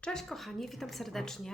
Cześć kochani, witam serdecznie.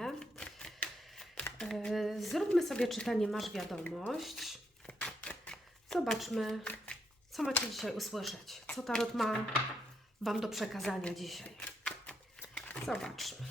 E, Zróbmy sobie czytanie Masz Wiadomość. Zobaczmy, co macie dzisiaj usłyszeć. Co Tarot ma Wam do przekazania dzisiaj. Zobaczmy.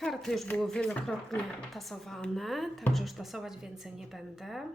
Karty już były wielokrotnie tasowane, także już tasować więcej nie będę.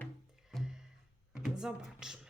Zobaczmy.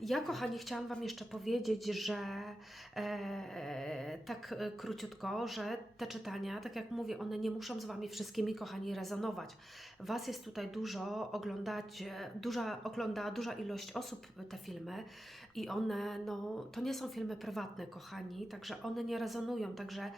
Ja, kochani, chciałam Wam jeszcze powiedzieć, że e, tak e, króciutko, że te czytania, tak jak mówię, one nie muszą z Wami wszystkimi, kochani, rezonować. Was jest tutaj dużo, oglądacie, duża, ogląda duża ilość osób te filmy i one, no, to nie są filmy prywatne, kochani, także one nie rezonują, także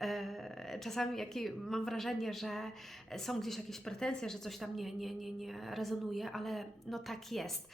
e, czasami jaki, mam wrażenie, że są gdzieś jakieś pretensje, że coś tam nie, nie, nie, nie rezonuje, ale no tak jest.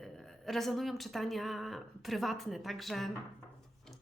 E, Rezonują czytania prywatne, także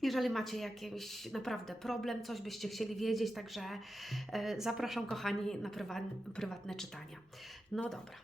jeżeli macie jakiś naprawdę problem, coś byście chcieli wiedzieć, także e, zapraszam kochani na prywa- prywatne czytania. No dobra.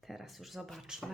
Teraz już zobaczmy.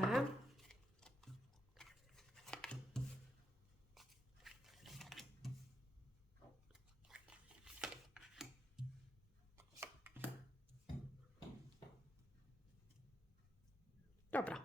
Dobra.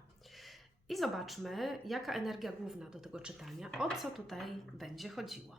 I zobaczmy, jaka energia główna do tego czytania, o co tutaj będzie chodziło.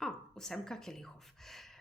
O, ósemka kielichów.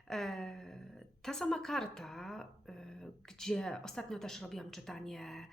E, ta sama karta, e, gdzie ostatnio też robiłam czytanie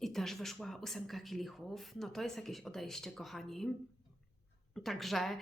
i też wyszła ósemka kielichów, no to jest jakieś odejście, kochani. Także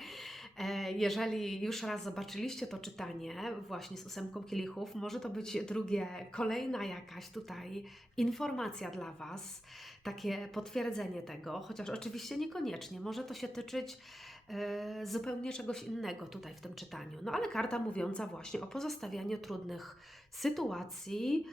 jeżeli już raz zobaczyliście to czytanie właśnie z ósemką kielichów, może to być drugie, kolejna jakaś tutaj informacja dla Was, takie potwierdzenie tego, chociaż oczywiście niekoniecznie, może to się tyczyć e, zupełnie czegoś innego tutaj w tym czytaniu. No ale karta mówiąca właśnie o pozostawianiu trudnych sytuacji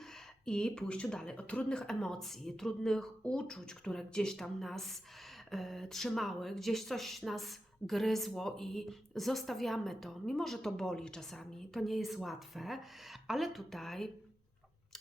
i pójściu dalej, o trudnych emocji, trudnych uczuć, które gdzieś tam nas e, trzymały, gdzieś coś nas gryzło i zostawiamy to, mimo że to boli czasami, to nie jest łatwe, ale tutaj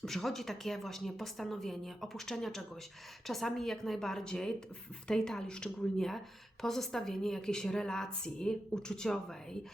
przychodzi takie właśnie postanowienie opuszczenia czegoś. Czasami jak najbardziej, w tej talii szczególnie, pozostawienie jakiejś relacji uczuciowej,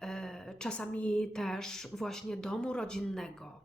e, czasami też właśnie domu rodzinnego,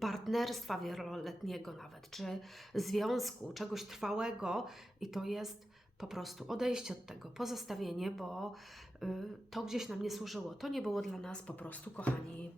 partnerstwa wieloletniego nawet, czy związku, czegoś trwałego i to jest po prostu odejście od tego, pozostawienie, bo y, to gdzieś nam nie służyło. To nie było dla nas po prostu, kochani,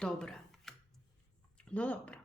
dobre. No dobra.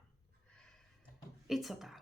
I co dalej?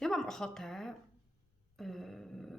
Ja mam ochotę y,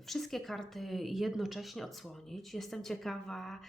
wszystkie karty jednocześnie odsłonić. Jestem ciekawa,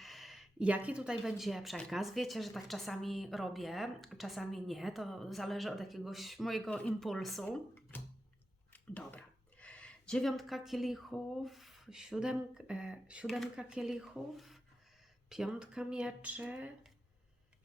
jaki tutaj będzie przekaz. Wiecie, że tak czasami robię, czasami nie. To zależy od jakiegoś mojego impulsu. Dobra. Dziewiątka kielichów, siódemka, e, siódemka kielichów, piątka mieczy,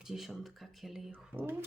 dziesiątka kielichów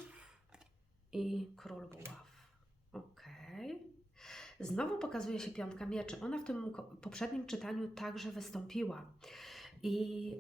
i król buław. Ok. Znowu pokazuje się piątka mieczy. Ona w tym poprzednim czytaniu także wystąpiła. I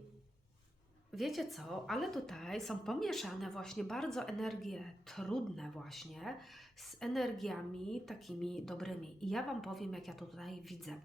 wiecie co, ale tutaj są pomieszane właśnie bardzo energie trudne właśnie z energiami takimi dobrymi. I ja Wam powiem, jak ja to tutaj widzę.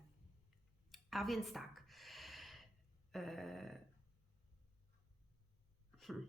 A więc tak. Yy... Hmm.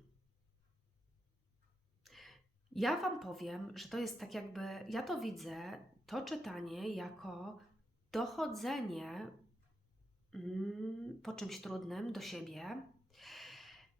Ja Wam powiem, że to jest tak jakby, ja to widzę, to czytanie jako dochodzenie mm, po czymś trudnym do siebie.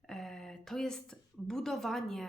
E, To jest budowanie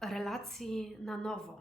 relacji na nowo.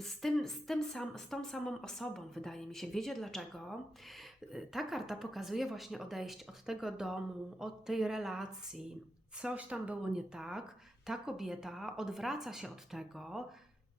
Z, tym, z, tym sam, z tą samą osobą, wydaje mi się. Wiecie dlaczego? Ta karta pokazuje właśnie odejście od tego domu, od tej relacji. Coś tam było nie tak. Ta kobieta odwraca się od tego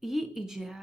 i idzie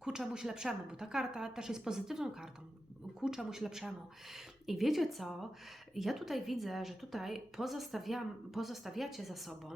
ku czemuś lepszemu, bo ta karta też jest pozytywną kartą, ku czemuś lepszemu. I wiecie co? Ja tutaj widzę, że tutaj pozostawiam, pozostawiacie za sobą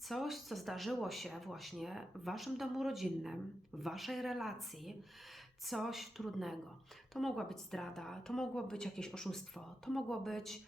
coś, co zdarzyło się właśnie w waszym domu rodzinnym, w waszej relacji, coś trudnego. To mogła być zdrada, to mogło być jakieś oszustwo, to mogło być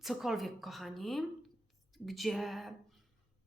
cokolwiek, kochani, gdzie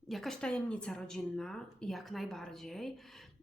jakaś tajemnica rodzinna, jak najbardziej.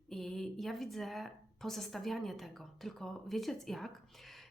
I ja widzę pozostawianie tego. Tylko wiecie jak?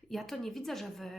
Ja to nie widzę, że wy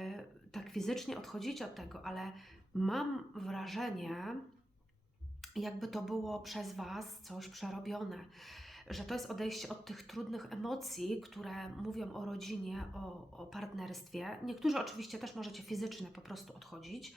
tak fizycznie odchodzicie od tego, ale mam wrażenie, jakby to było przez was coś przerobione. Że to jest odejście od tych trudnych emocji, które mówią o rodzinie, o, o partnerstwie. Niektórzy oczywiście też możecie fizycznie po prostu odchodzić.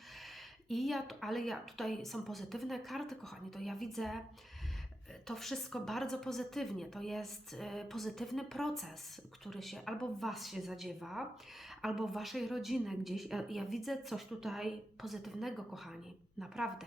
I ja, ale ja tutaj są pozytywne karty, kochani. To ja widzę e, to wszystko bardzo pozytywnie. To jest e, pozytywny proces, który się albo w Was się zadziewa, albo w Waszej rodzinie gdzieś. Ja, ja widzę coś tutaj pozytywnego, kochani. Naprawdę.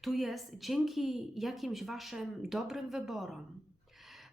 Tu jest dzięki jakimś Waszym dobrym wyborom,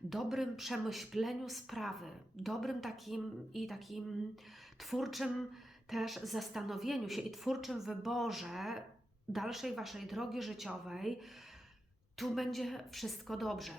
dobrym przemyśleniu sprawy, dobrym takim i takim twórczym też zastanowieniu się i twórczym wyborze dalszej Waszej drogi życiowej, tu będzie wszystko dobrze.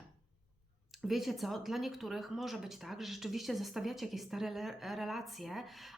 Wiecie co, dla niektórych może być tak, że rzeczywiście zostawiacie jakieś stare relacje,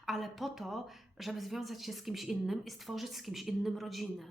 ale po to, żeby związać się z kimś innym i stworzyć z kimś innym rodzinę,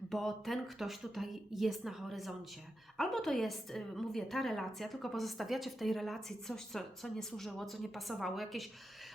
bo ten ktoś tutaj jest na horyzoncie. Albo to jest, y, mówię, ta relacja, tylko pozostawiacie w tej relacji coś, co, co nie służyło, co nie pasowało, jakieś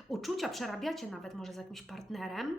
uczucia przerabiacie nawet może z jakimś partnerem,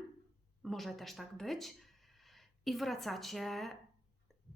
może też tak być, i wracacie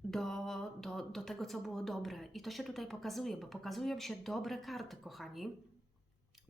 do, do, do tego, co było dobre. I to się tutaj pokazuje, bo pokazują się dobre karty, kochani.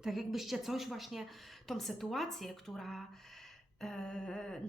Tak jakbyście coś właśnie, tą sytuację, która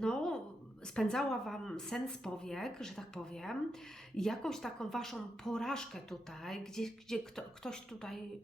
no, spędzała Wam sen z powiek, że tak powiem, jakąś taką Waszą porażkę tutaj, gdzie, gdzie kto, ktoś tutaj e,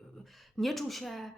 nie czuł się e,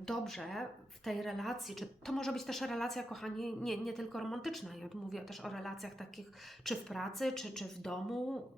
dobrze w tej relacji, czy to może być też relacja, kochani, nie, nie tylko romantyczna, ja tu mówię też o relacjach takich, czy w pracy, czy, czy w domu,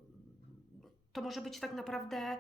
to może być tak naprawdę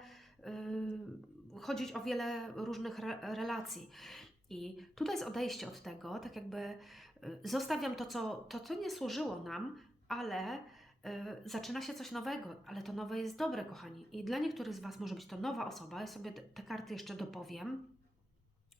yy, chodzić o wiele różnych re, relacji. I tutaj jest odejście od tego, tak jakby zostawiam to co, to, co nie służyło nam, ale yy, zaczyna się coś nowego, ale to nowe jest dobre, kochani. I dla niektórych z Was może być to nowa osoba, ja sobie te, karty jeszcze dopowiem.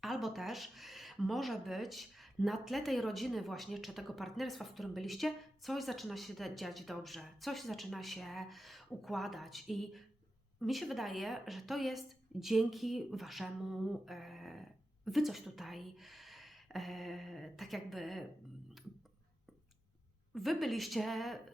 Albo też może być na tle tej rodziny właśnie, czy tego partnerstwa, w którym byliście, coś zaczyna się dziać dobrze, coś zaczyna się układać i mi się wydaje, że to jest dzięki Waszemu, e, Wy coś tutaj tak jakby Wy byliście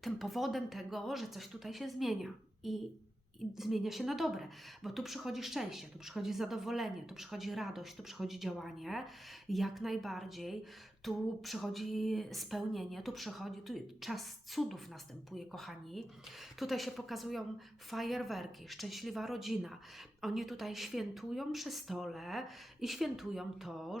tym powodem tego, że coś tutaj się zmienia i, i zmienia się na dobre, bo tu przychodzi szczęście, tu przychodzi zadowolenie, tu przychodzi radość, tu przychodzi działanie, jak najbardziej. Tu przychodzi spełnienie, tu przychodzi, tu czas cudów następuje, kochani. Tutaj się pokazują fajerwerki, szczęśliwa rodzina. Oni tutaj świętują przy stole i świętują to,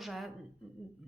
że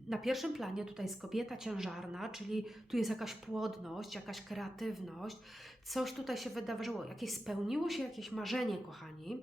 na pierwszym planie tutaj jest kobieta ciężarna, czyli tu jest jakaś płodność, jakaś kreatywność, coś tutaj się wydarzyło, jakieś spełniło się jakieś marzenie, kochani.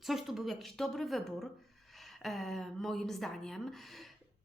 Coś tu był jakiś dobry wybór, e, moim zdaniem.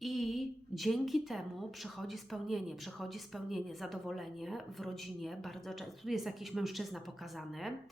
I dzięki temu przychodzi spełnienie, przychodzi spełnienie, zadowolenie w rodzinie. Bardzo często tu jest jakiś mężczyzna pokazany,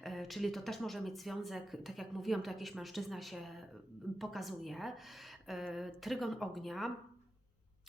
e, czyli to też może mieć związek, tak jak mówiłam, to jakiś mężczyzna się pokazuje. E, Trygon ognia,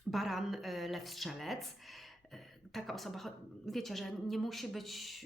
baran, e, lew, strzelec. Taka osoba, wiecie, że nie musi być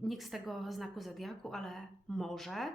nikt z tego znaku zodiaku, ale może.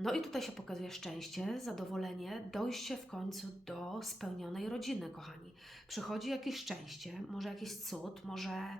No i tutaj się pokazuje szczęście, zadowolenie, dojście w końcu do spełnionej rodziny, kochani. Przychodzi jakieś szczęście, może jakiś cud, może,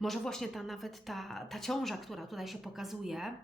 może właśnie ta nawet ta, ta ciąża, która tutaj się pokazuje.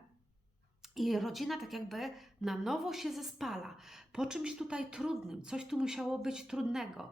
I rodzina tak jakby na nowo się zespala po czymś tutaj trudnym, coś tu musiało być trudnego.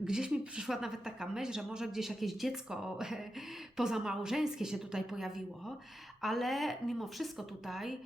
Gdzieś mi przyszła nawet taka myśl, że może gdzieś jakieś dziecko pozamałżeńskie się tutaj pojawiło, ale mimo wszystko tutaj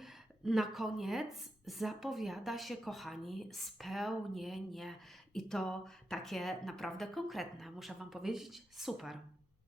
na koniec zapowiada się, kochani, spełnienie. I to takie naprawdę konkretne, muszę Wam powiedzieć, super.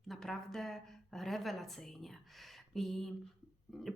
Naprawdę rewelacyjnie. I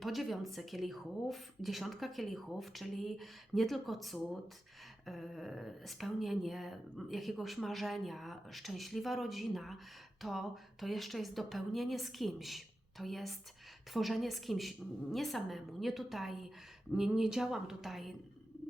po dziewiątce kielichów, dziesiątka kielichów, czyli nie tylko cud, yy, spełnienie jakiegoś marzenia, szczęśliwa rodzina, to, to jeszcze jest dopełnienie z kimś. To jest tworzenie z kimś, nie samemu, nie tutaj, nie, nie działam tutaj,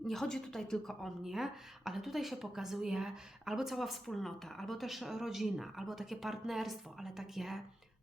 nie chodzi tutaj tylko o mnie, ale tutaj się pokazuje albo cała wspólnota, albo też rodzina, albo takie partnerstwo, ale takie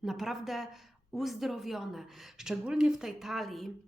naprawdę uzdrowione. Szczególnie w tej talii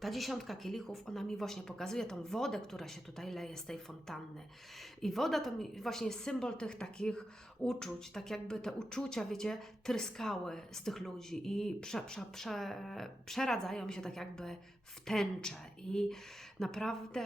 ta dziesiątka kielichów, ona mi właśnie pokazuje tą wodę, która się tutaj leje z tej fontanny. I woda to mi właśnie jest symbol tych takich uczuć, tak jakby te uczucia, wiecie, tryskały z tych ludzi i prze, prze, prze, przeradzają się tak jakby w tęczę. I naprawdę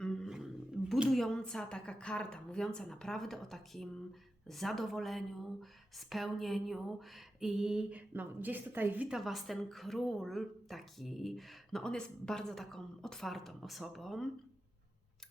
mm, budująca taka karta, mówiąca naprawdę o takim zadowoleniu, spełnieniu i no, gdzieś tutaj wita Was ten król taki, no on jest bardzo taką otwartą osobą,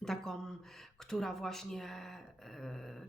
taką, która właśnie e,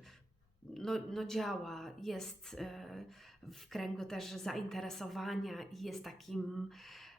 no, no działa, jest e, w kręgu też zainteresowania i jest takim,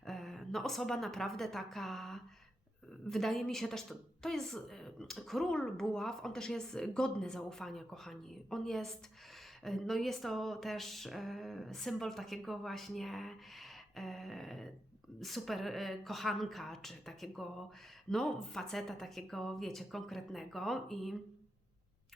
e, no osoba naprawdę taka, wydaje mi się też, to, to jest e, król buław, on też jest godny zaufania, kochani. On jest, e, no jest to też e, symbol takiego właśnie super kochanka, czy takiego, no faceta takiego, wiecie, konkretnego i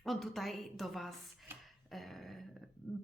on tutaj do Was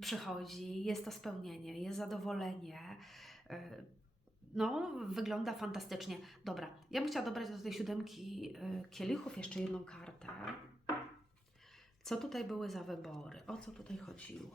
przychodzi, jest to spełnienie, jest zadowolenie. No, wygląda fantastycznie. Dobra, ja bym chciała dobrać do tej siódemki y, kielichów jeszcze jedną kartę. Co tutaj były za wybory? O co tutaj chodziło?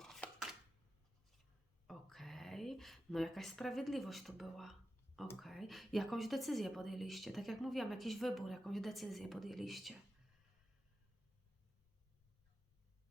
Okej, no jakaś sprawiedliwość tu była. Okej, jakąś decyzję podjęliście. Tak jak mówiłam, jakiś wybór, jakąś decyzję podjęliście.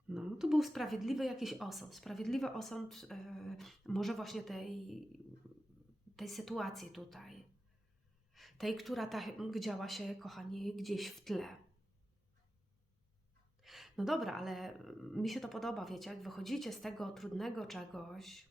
No, tu był sprawiedliwy jakiś osąd. Sprawiedliwy osąd y, może właśnie tej tej sytuacji tutaj. Tej, która ta, działa się, kochani, gdzieś w tle. No dobra, ale mi się to podoba, wiecie, jak wychodzicie z tego trudnego czegoś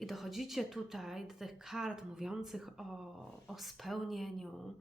i dochodzicie tutaj do tych kart mówiących o, o spełnieniu,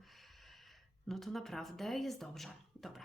no to naprawdę jest dobrze. Dobra.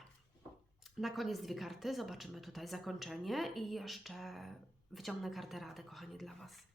Na koniec dwie karty, zobaczymy tutaj zakończenie i jeszcze wyciągnę kartę rady, kochanie, dla Was.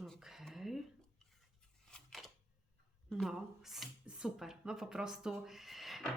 Okej. No, s- super. No po prostu.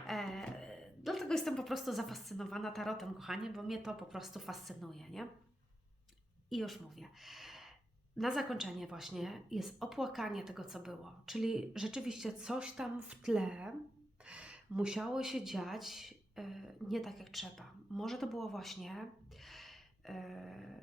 E, dlatego jestem po prostu zafascynowana tarotem, kochanie, bo mnie to po prostu fascynuje, nie? I już mówię. Na zakończenie właśnie jest opłakanie tego, co było. Czyli rzeczywiście coś tam w tle musiało się dziać e, nie tak, jak trzeba. Może to było właśnie e,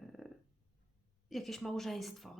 jakieś małżeństwo,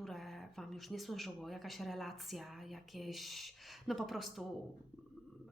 które Wam już nie służyło, jakaś relacja, jakieś, no po prostu,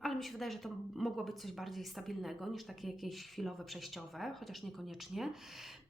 ale mi się wydaje, że to mogło być coś bardziej stabilnego niż takie jakieś chwilowe, przejściowe, chociaż niekoniecznie.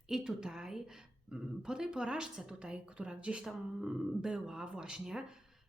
I tutaj, mm, po tej porażce tutaj, która gdzieś tam była właśnie,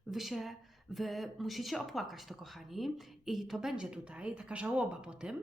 Wy się, Wy musicie opłakać to, kochani, i to będzie tutaj taka żałoba po tym,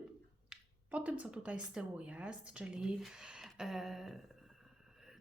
po tym, co tutaj z tyłu jest, czyli e,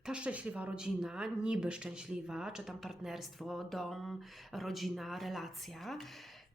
ta szczęśliwa rodzina, niby szczęśliwa, czy tam partnerstwo, dom, rodzina, relacja,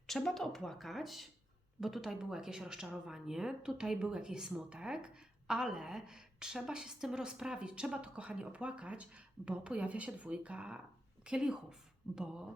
trzeba to opłakać, bo tutaj było jakieś rozczarowanie, tutaj był jakiś smutek, ale trzeba się z tym rozprawić, trzeba to, kochani, opłakać, bo pojawia się dwójka kielichów, bo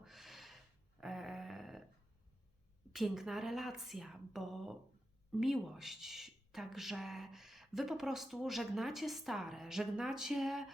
e, piękna relacja, bo miłość. Także wy po prostu żegnacie stare, żegnacie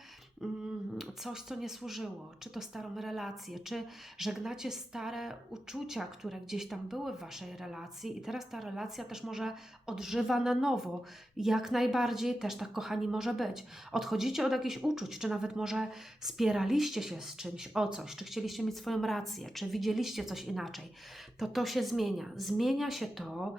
coś, co nie służyło, czy to starą relację, czy żegnacie stare uczucia, które gdzieś tam były w waszej relacji, i teraz ta relacja też może odżywa na nowo. Jak najbardziej też tak, kochani, może być. Odchodzicie od jakichś uczuć, czy nawet może spieraliście się z czymś o coś, czy chcieliście mieć swoją rację, czy widzieliście coś inaczej. To to się zmienia. Zmienia się to,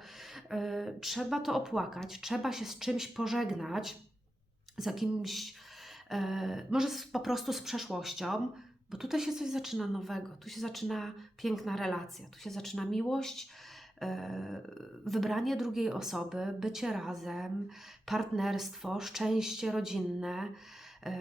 yy, trzeba to opłakać, trzeba się z czymś pożegnać, z jakimś, może z, po prostu z przeszłością, bo tutaj się coś zaczyna nowego, tu się zaczyna piękna relacja, tu się zaczyna miłość, yy, wybranie drugiej osoby, bycie razem, partnerstwo, szczęście rodzinne, yy,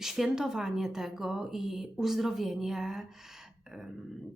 świętowanie tego i uzdrowienie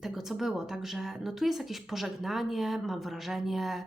tego, co było. Także no, tu jest jakieś pożegnanie, mam wrażenie,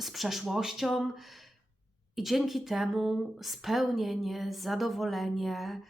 z przeszłością i dzięki temu spełnienie, zadowolenie.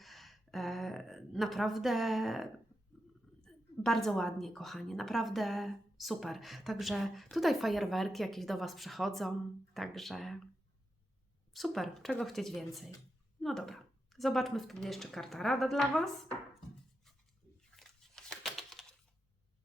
E, naprawdę bardzo ładnie, kochanie, naprawdę super. Także tutaj fajerwerki jakieś do Was przychodzą, także super, czego chcieć więcej. No dobra, Zobaczmy wtedy jeszcze karta rada dla Was.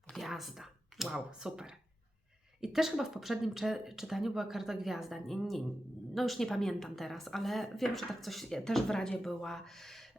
Gwiazda. Wow, super. I też chyba w poprzednim czytaniu była karta gwiazda. Nie, nie, no już nie pamiętam teraz, ale wiem, że tak coś też w Radzie była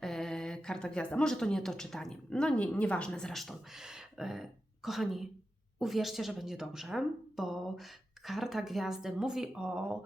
e, karta gwiazda. Może to nie to czytanie. No nie, nieważne zresztą. E, kochani, uwierzcie, że będzie dobrze, bo karta gwiazdy mówi o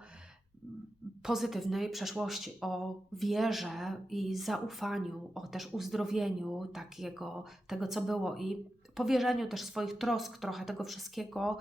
pozytywnej przeszłości, o wierze i zaufaniu, o też uzdrowieniu takiego, tego co było i powierzeniu też swoich trosk, trochę tego wszystkiego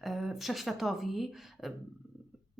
e, wszechświatowi.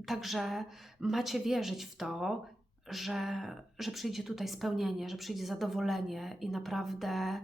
Także macie wierzyć w to, że, że przyjdzie tutaj spełnienie, że przyjdzie zadowolenie i naprawdę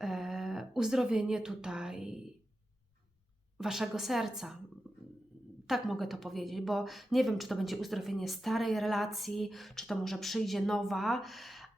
e, uzdrowienie tutaj waszego serca. Tak mogę to powiedzieć, bo nie wiem, czy to będzie uzdrowienie starej relacji, czy to może przyjdzie nowa,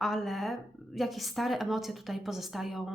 ale jakieś stare emocje tutaj pozostają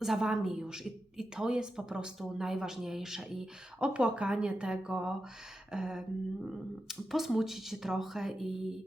za wami już i, i to jest po prostu najważniejsze. I opłakanie tego, em, posmucić się trochę i,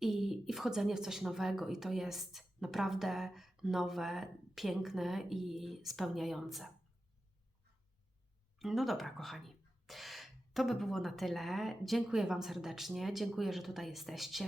i, i wchodzenie w coś nowego, i to jest naprawdę nowe, piękne i spełniające. No dobra, kochani. To by było na tyle. Dziękuję Wam serdecznie. Dziękuję, że tutaj jesteście.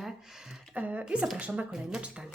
E, I zapraszam na kolejne czytanie.